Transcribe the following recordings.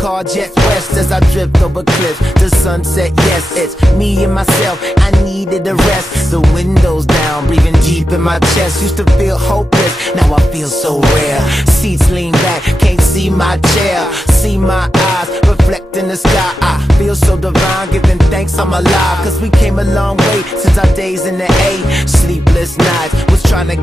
car jets west as I drift over cliffs. The sunset, yes, it's me and myself. I needed a rest. The windows down, breathing deep in my chest. Used to feel hopeless, now I feel so rare. Seats lean back, can't see my chair. See my eyes reflect in the sky. I feel so divine, giving thanks I'm alive. Cause we came a long way since our days in the A. Sleepless nights, trying to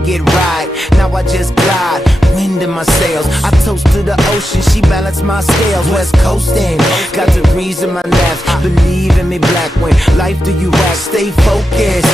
get right. Now I just glide, wind in my sails. I toast to the ocean, she balanced my scales. West coasting, got degrees in my laps. Believe in me, black when life do you act. Stay focused,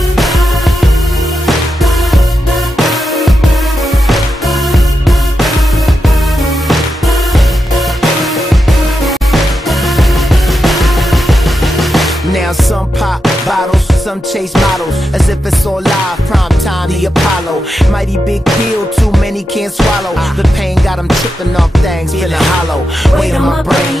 some chase models, as if it's all live. Prime time, the Apollo. Mighty big pill, too many can't swallow. The pain got 'em tripping off things, feeling hollow. Weight on my brain,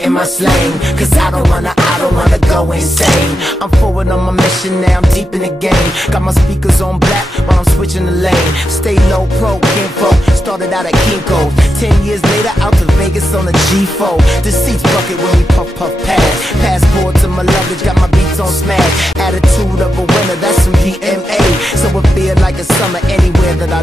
spitting my slang. Cause I don't wanna, I don't wanna go insane. I'm forward on my mission now, I'm deep in the game. Got my speakers on black while I'm switching the lane. Stay low, pro, kinfolk. Started out at Kinko's. Ten years later, out to Vegas on a G4. The seats bucket when we puff, puff, pass. Passport to my luggage, got my beats on smash. Attitude of a winner, that's some GMA. So it feel like a summer anywhere that I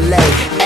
lay.